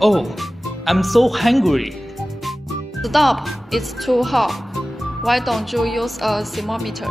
Oh, I'm so hungry. Stop, it's too hot. Why don't you use a thermometer?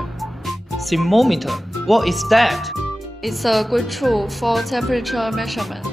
Thermometer. What is that? It's a good tool for temperature measurement.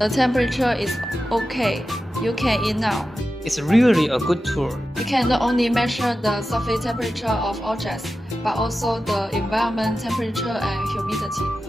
The temperature is okay. You can eat now. It's really a good tool. You can not only measure the surface temperature of objects, but also the environment temperature and humidity.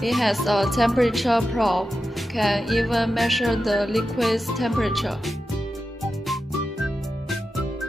It has a temperature probe, can even measure the liquid's temperature.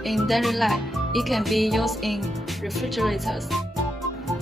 In daily life, it can be used in refrigerators,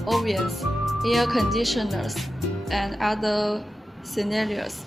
ovens, air conditioners, and other scenarios.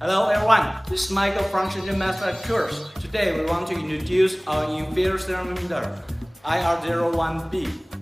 Hello everyone, this is Michael from Shenzhen Manufacturers. Today we want to introduce our infrared thermometer, IR01B.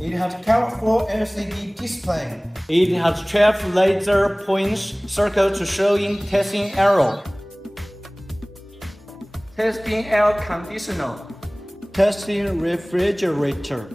It has colorful LCD display. It has 12 laser points circle to show in testing error. Testing air conditioner. Testing refrigerator.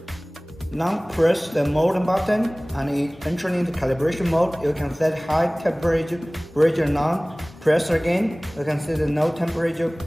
Now press the mode button and it entering the calibration mode. You can set high temperature temperature on. Press again. You can set the no temperature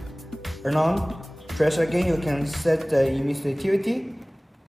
on. Press again. You can set the emissivity.